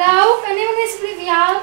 Hallo, kan iemand alsjeblieft jou?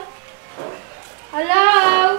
Hallo?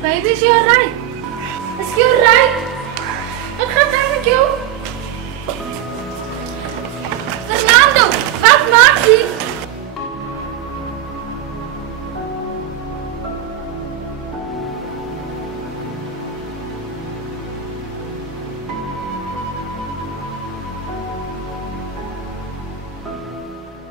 Baby, is je alright? Is je alright? Wat gaat er met jou?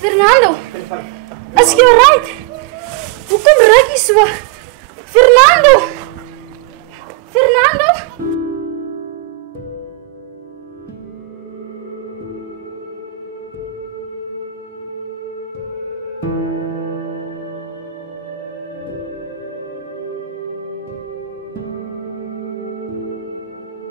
Fernando, is jy alright? Hoekom ruik jy so? Fernando! Fernando!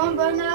Kom binne.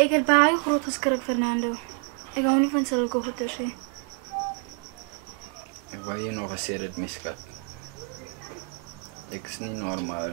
Ek het baie groot geskrik, Fernando. Ek hou nie van sulke goeters nie. Ek wou jy nog dit my skat. Ek is nie normaal.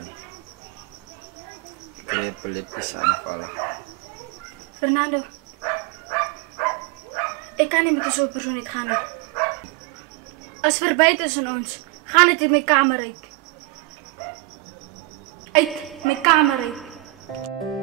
Ek kry epileptische aanvalle. Fernando. Ek kan nie met 'n so 'n persoon net gaan. As verby tussen ons, gaan dit uit my kamer uit. Uit my kamer uit.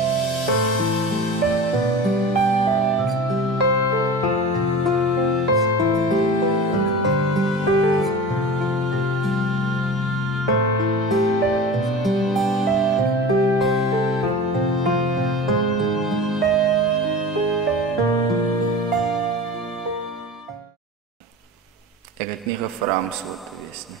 Het nie gevra om so te wees nie.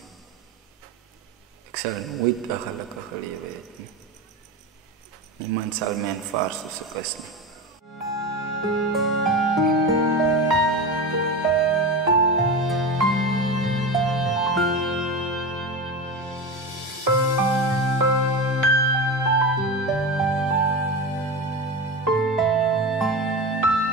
Ek sal nooit 'n gelukkige lewe hê nie. Niemand sal my aanvaar soos ek is nie.